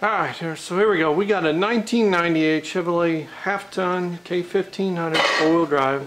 All right, so here we go. We got a 1998 Chevrolet half-ton K1500 four-wheel drive.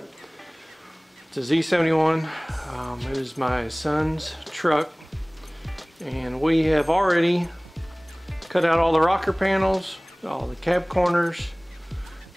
It's a Z71. Um, it is my son's truck. And we have already cut out all the rocker panels, all the cab corners,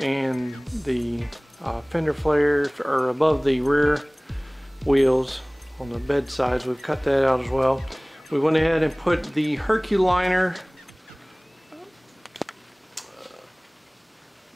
and the uh, fender flares are above the rear wheels on the bed sides. We've cut that out as well. We went ahead and put the Herculiner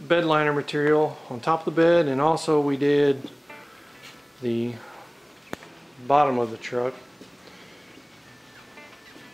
bed liner material on top of the bed and also we did the bottom of the truck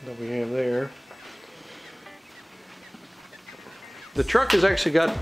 that we have there. The truck has actually got a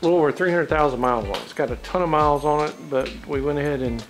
little over 300,000 miles on it. It's got a ton of miles on it, but we went ahead and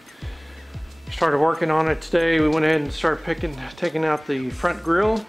started working on it today. We went ahead and started picking, taking out the front grille.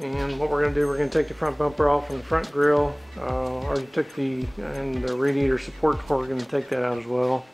And what we're gonna do, we're gonna take the front bumper off from the front grill Uh, already took the, and the radiator support core, we're gonna take that out as well.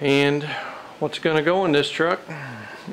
And what's gonna go in this truck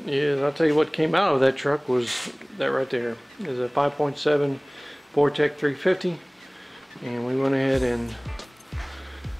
is, I'll tell you what came out of that truck was that right there. Is a 5.7 Vortec 350. And we went ahead and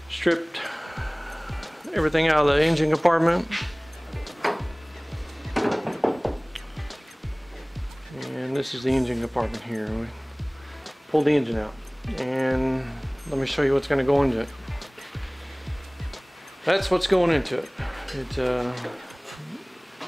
stripped everything out of the engine compartment. This is the engine compartment here. We pulled the engine out. And let me show you what's gonna go into it. That's what's going into it. It's a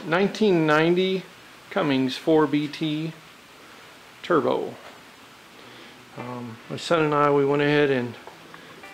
1990 Cummins 4BT turbo. Um, my son and I, we went ahead and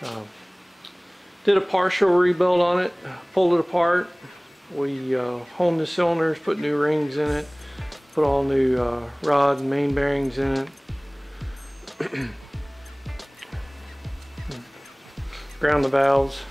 uh, did a partial rebuild on it, pulled it apart. We uh, honed the cylinders, put new rings in it, put all new uh, rod and main bearings in it. Ground the valves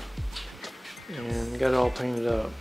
and got it all painted up.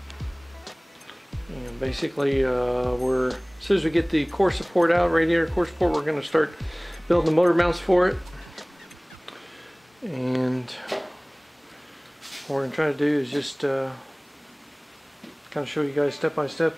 And basically, uh, we're as soon as we get the core support out, radiator core support, we're going to start building the motor mounts for it. And what we're going to try to do is just uh, kind of show you guys step by step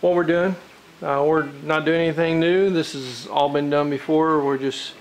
what we're doing. Uh, we're not doing anything new. This has all been done before. We're just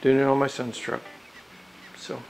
doing it on my son's truck. So.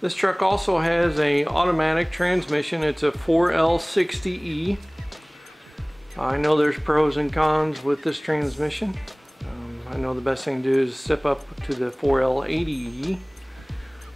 This truck also has a automatic transmission. It's a 4L60E. I know there's pros and cons with this transmission. Um, I know the best thing to do is step up to the 4L80E.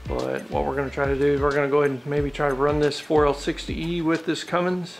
But what we're going to try to do is we're going to go ahead and maybe try to run this 4L60E with this Cummins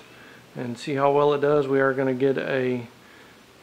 and see how well it does. We are going to get a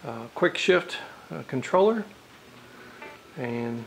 uh, quick shift uh, controller and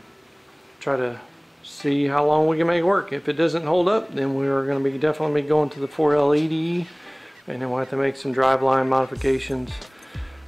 try to see how long we can make it work. If it doesn't hold up, then we are going to be definitely going to the 4L80E, and then we'll have to make some driveline modifications.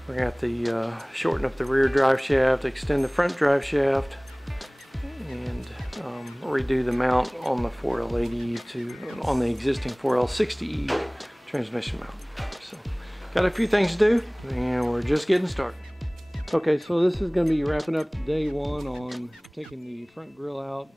We're going to have to uh, shorten up the rear drive shaft, extend the front drive shaft, and um, redo the mount on the 4L80E to on the existing 4L60E transmission mount. So, got a few things to do, and we're just getting started. Okay, so this is going to be wrapping up day one on taking the front grill out,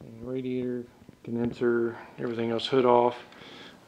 and radiator, condenser, everything else hood off.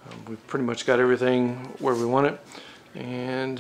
Um, we've pretty much got everything where we want it, and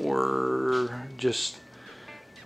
we're just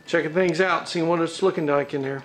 checking things out, seeing what it's looking like in there.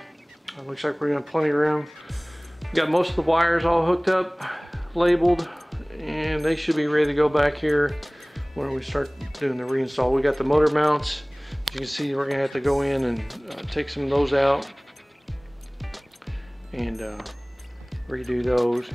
It looks like we're gonna have plenty of room. Got most of the wires all hooked up, labeled, and they should be ready to go back here when we start doing the reinstall. We got the motor mounts as you can see, we're gonna have to go in and uh, take some of those out and uh, redo those.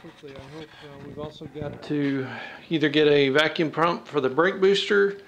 Quickly, I hope uh, we've also got to either get a vacuum pump for the brake booster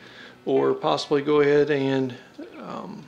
or possibly go ahead and um,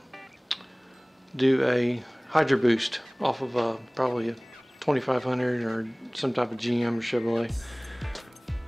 do a hydro boost off of uh, probably a 2500 or some type of GM or Chevrolet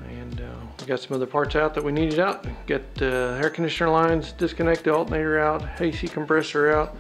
and uh, we got some other parts out that we needed out. Got uh, air conditioner lines disconnect the alternator out, AC compressor out,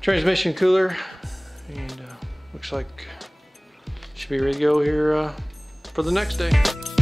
transmission cooler, and uh, looks like should be ready to go here uh, for the next day.